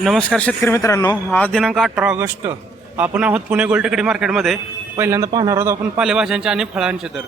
नमस्कार शेतकरी मित्रांनो आज दिनांक अठरा ऑगस्ट. आपण आहोत पुणे गोल्टेकडी मार्केटमध्ये. पहिल्यांदा पाहणार आहोत आपण पालेभाज्यांचे आणि फळांचे दर.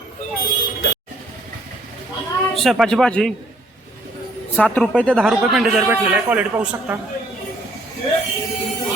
शेपाची भाजी सात रुपये ते दहा रुपये पेंडे दर भेटलेला आहे. क्वालिटी पाहू शकता.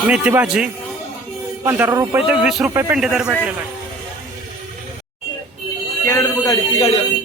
मेथी भाजी पंधरा रुपये ते वीस रुपये पेंडे दर भेटलेला आहे.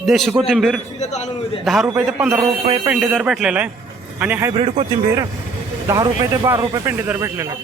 देशी कोथिंबीर दहा रुपये ते पंधरा रुपये पेंडे दर भेटलेला आहे. आणि हायब्रिड कोथिंबीर दहा रुपये ते बारा रुपये पेंडे दर भेटलेला आहे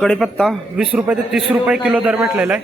कढीपत्ता वीस रुपये ते तीस रुपये किलो दर भेटलेला आहे.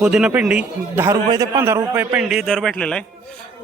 पुदिना पेंडी दहा रुपये ते पंधरा रुपये पेंडी दर भेटलेला आहे.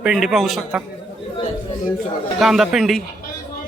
पेंडी पाहू शकता. कांदा पेंडी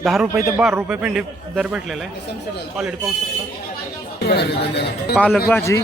दहा रुपये ते बारा रुपये पेंडी दर भेटलेला आहे. क्वालिटी पाहू शकता. पालक भाजी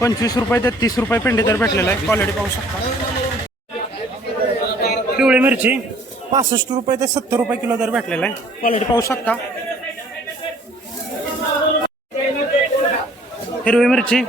पंचवीस रुपये ते तीस रुपये पेंडी दर भेटलेला आहे. क्वालिटी पाहू शकता. पिवळी मिरची. पासष्ट रुपये ते सत्तर रुपये किलो दर भेटलेला आहे. क्वालिटी पाहू शकता. हिरवी मिरची.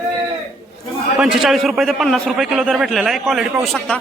पंचेचाळीस रुपये ते पन्नास रुपये किलो दर भेटलेला आहे. क्वालिटी पाहू शकता.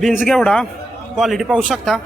बीन्स घेवडा. क्वालिटी पाहू शकता.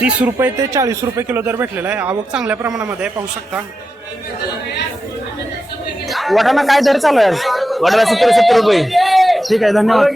तीस रुपये ते चाळीस रुपये किलो दर भेटलेला आहे. आवक चांगल्या प्रमाणामध्ये पाहू शकता. वाटाणा काय दर चालू आहे? वाटाणा सत्तर सत्तर रुपये. ठीक आहे धन्यवाद.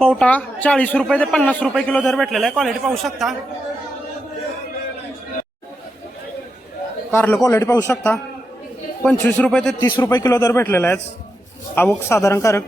पवटा चाळीस रुपये ते पन्नास रुपये किलो दर भेटलेला आहे. क्वालिटी पाहू शकता. कारलं क्वालिटी पाहू शकता. पंचवीस रुपये ते तीस रुपये किलो दर भेटलेला आहे. आवक साधारणकारक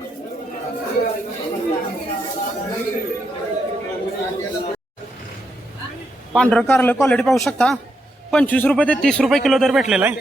पांढरं कारलं क्वालिटी पाहू शकता. पंचवीस रुपये ते तीस रुपये किलो दर भेटलेला आहे.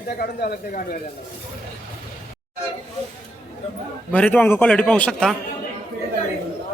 भरीत वांग क्वालिटी पाहू शकता.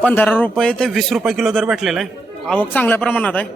पंधरा रुपये ते वीस रुपये किलो दर भेटलेला आहे. आवक चांगल्या प्रमाणात आहे.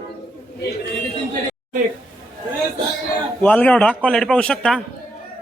वालगावडा क्वालिटी पाहू शकता.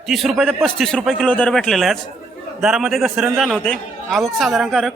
तीस रुपये ते पस्तीस रुपये किलो दर भेटलेला आहे दरामध्ये घसरण जाणवते. आवक साधारणकारक.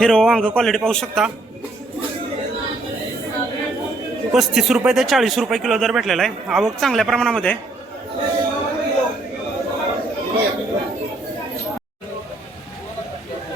हिरवं वांग क्वालिटी पाहू शकता. पस्तीस रुपये ते चाळीस रुपये किलो दर भेटलेला आहे. आवक चांगल्या प्रमाणामध्ये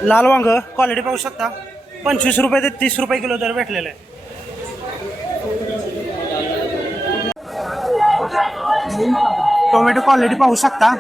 लाल वांग क्वालिटी पाहू शकता. पंचवीस रुपये ते तीस रुपये किलो दर भेटलेला आहे. टोमॅटो क्वालिटी पाहू शकता.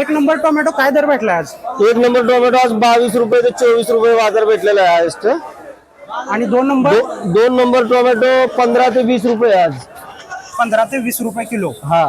एक नंबर टोमॅटो काय दर भेटला आज? एक नंबर टोमॅटो आज बावीस रुपये ते चोवीस रुपये बाजार भेटलेला आहे हायस्ट आणि दोन नंबर? दोन नंबर टोमॅटो पंधरा ते वीस रुपये आज. पंधरा ते वीस रुपये किलो. हा.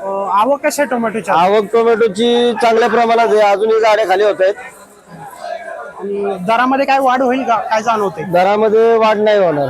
अं, आवक कशी आहे टोमॅटोच्या आवक टोमॅटोची चांगल्या प्रमाणात आहे. अजूनही झाडे खाली होत आहेत. आणि दरामध्ये काय वाढ होईल का? काय जाणवते दरामध्ये वाढ नाही होणार.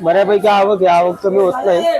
बऱ्यापैकी आवक आहे. आवक कमी होत नाही.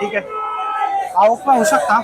ठीक आहे. आवक पाहू शकता.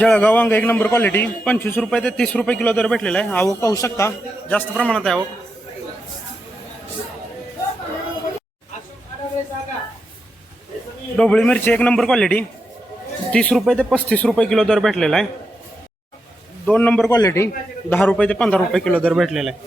जळगाव वांग एक नंबर क्वालिटी पंचवीस रुपये ते तीस रुपये किलो दर भेटलेला आहे. आवक पाहू शकता. जास्त प्रमाणात आहे आवक. ढोबळी मिरची एक नंबर क्वालिटी तीस रुपये ते पस्तीस रुपये किलो दर भेटलेला आहे. दोन नंबर क्वालिटी दहा रुपये ते पंधरा रुपये किलो दर भेटलेला आहे.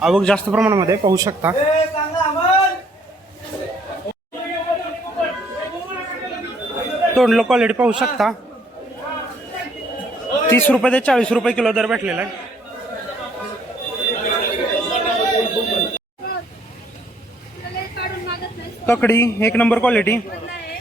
आवक जास्त प्रमाणामध्ये पाहू शकता. तोंडलं क्वालिटी पाहू शकता. तीस रुपये ते चाळीस रुपये किलो दर भेटलेला आहे. ककडी एक नंबर क्वालिटी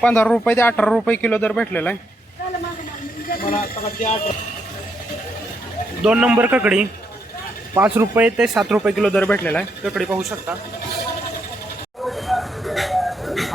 पंधरा रुपये ते अठरा रुपये किलो दर भेटलेला आहे. दोन नंबर ककडी. पाच रुपये ते सात रुपये किलो दर भेटलेला आहे. ककडी पाहू शकता.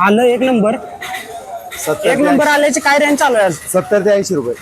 आलं एक नंबर. एक नंबर आल्याची काय रेंज चालू आहे आज? सत्तर ते ऐंशी रुपये.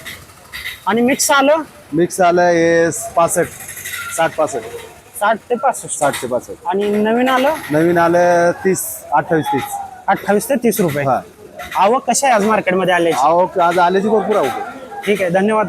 आणि मिक्स आलं? मिक्स आलं हे पासष्ट साठ पासष्ट. साठ ते पासष्ट. साठ ते पासष्ट. आणि नवीन आलं? नवीन आलं तीस अठ्ठावीस तीस. अठ्ठावीस ते तीस रुपये. हा. आवक कशी आहे आज मार्केटमध्ये आल्याची? आवक आज आल्याची भरपूर आवक. ठीक आहे धन्यवाद.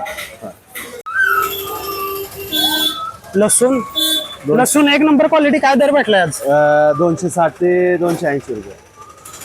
लसूण? लसूण एक नंबर क्वालिटी काय दर भेटलाय आज? दोनशे साठ ते दोनशे ऐंशी रुपये.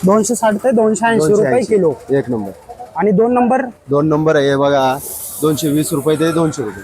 दोनशे साठ ते दोनशे ऐंशी दोनशे रुपये ऐंशी. किलो. एक नंबर. आणि दोन नंबर? दोन नंबर आहे हे बघा दोनशे वीस रुपये ते दोनशे रुपये.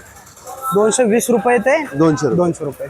दोनशे वीस रुपये ते दोनशे रुपये. दोनशे रुपये.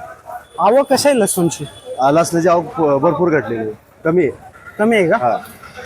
आवक कशी आहे लसूणची? लसणाची आवक प- भरपूर घटलेली आहे. कमी आहे. कमी आहे का? हा.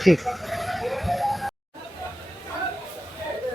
ठीक.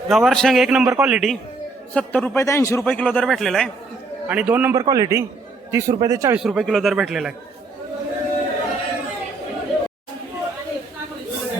गवार शेंग एक नंबर क्वालिटी सत्तर रुपये ते ऐंशी रुपये किलो दर भेटलेला आहे. आणि दोन नंबर क्वालिटी तीस रुपये ते चाळीस रुपये किलो दर भेटलेला आहे.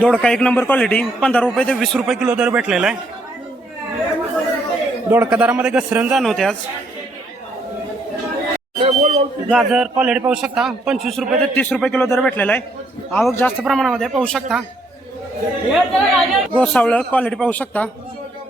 दोडका एक नंबर क्वालिटी. पंधरा रुपये ते वीस रुपये किलो दर भेटलेला आहे. दोडका दरामध्ये घसरण जाणवते आज. गाजर क्वालिटी पाहू शकता. पंचवीस रुपये ते तीस रुपये किलो दर भेटलेला आहे. आवक जास्त प्रमाणामध्ये पाहू शकता. गोसावळं क्वालिटी पाहू शकता.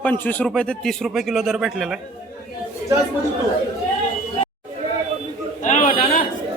पंचवीस रुपये ते तीस रुपये किलो दर भेटलेला आहे.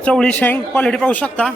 चवळी शेंग क्वालिटी पाहू शकता.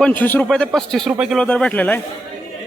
पंचवीस रुपये ते पस्तीस रुपये किलो दर भेटलेला आहे.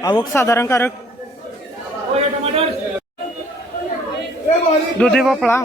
आवक साधारण कारक दुधी भोपळा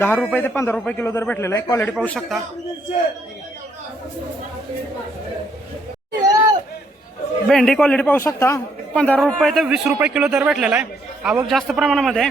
दहा रुपये ते पंधरा रुपये किलो दर भेटलेला आहे. क्वालिटी पाहू शकता. भेंडी क्वालिटी पाहू शकता. पंधरा रुपये ते वीस रुपये किलो दर भेटलेला आहे. आवक जास्त प्रमाणामध्ये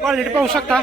क्वालिटी पाहू शकता.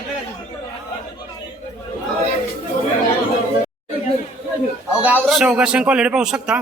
शेवगा शेंग क्वालिटी पाहू शकता.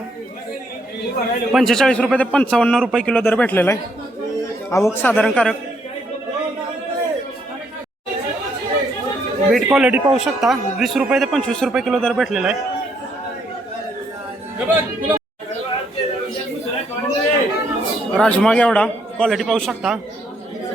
पंचेचाळीस रुपये ते पंचावन्न रुपये किलो दर भेटलेला आहे. आवक साधारणकारक बीट क्वालिटी पाहू शकता. वीस रुपये ते पंचवीस रुपये किलो दर भेटलेला आहे. राजमा एवढा क्वालिटी पाहू शकता.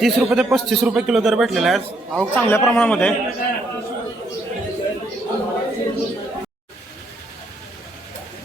तीस रुपये ते पस्तीस रुपये किलो दर भेटलेला आहे. आवक चांगल्या प्रमाणामध्ये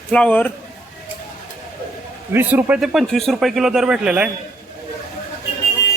फ्लावर वीस रुपये ते पंचवीस रुपये किलो दर भेटलेला आहे.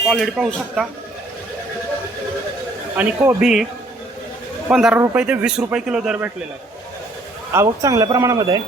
क्वालिटी पाहू शकता. आणि कोबी पंधरा रुपये ते वीस रुपये किलो दर भेटलेला आहे. आवक चांगल्या प्रमाणामध्ये आहे.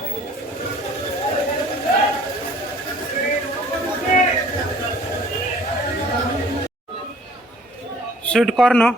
स्वीट कॉर्न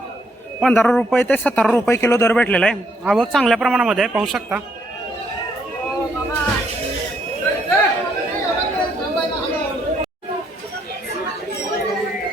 पंधरा रुपये ते सतरा रुपये किलो दर भेटलेला आहे. आवक चांगल्या प्रमाणामध्ये आहे पाहू शकता.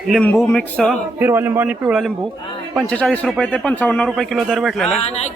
लिंबू मिक्स हिरवा लिंबू आणि पिवळा लिंबू. पंचेचाळीस रुपये ते पंचावन्न रुपये किलो दर भेटलेला आहे.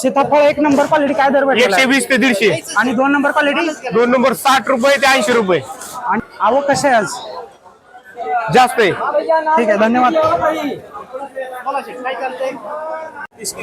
सीताफळ एक नंबर क्वालिटी काय दर एकशे? वीस ते दीडशे. आणि दोन नंबर क्वालिटी दोन नंबर साठ रुपये ते ऐंशी रुपये. आणि आवक कसे आहे आज? जास्त आहे. ठीक आहे धन्यवाद.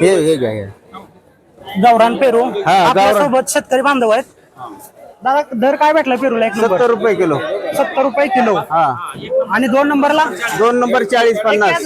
हे हे घ्या हे. गौरान पेरू. गावरान. आपल्यासोबत शेतकरी बांधव आहेत. दादा दर काय भेटला पेरूला एक नंबर? सत्तर रुपये किलो. सत्तर रुपये किलो. हा. आणि दोन नंबरला? दोन नंबर चाळीस पन्नास.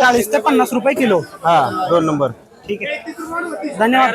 चाळीस ते पन्नास रुपये किलो. हा दोन नंबर. ठीक आहे. धन्यवाद.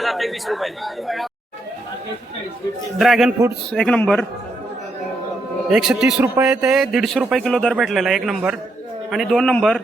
ड्रॅगन फ्रूट्स एक नंबर. एकशे तीस रुपये ते दीडशे रुपये किलो दर भेटलेला आहे एक नंबर. आणि दोन नंबर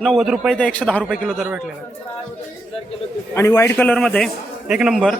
नव्वद रुपये ते एकशे दहा रुपये किलो दर भेटलेला आहे. आणि व्हाईट कलरमध्ये एक नंबर.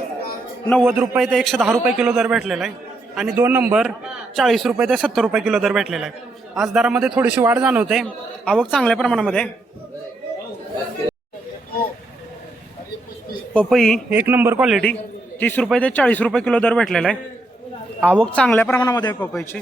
नव्वद रुपये ते एकशे दहा रुपये किलो दर भेटलेला आहे. आणि दोन नंबर चाळीस रुपये ते सत्तर रुपये किलो दर भेटलेला आहे. आज दरामध्ये थोडीशी वाढ जाणवते. आवक चांगल्या प्रमाणामध्ये पपई एक नंबर क्वालिटी तीस रुपये ते चाळीस रुपये किलो दर भेटलेला आहे. आवक चांगल्या प्रमाणामध्ये आहे पपईची.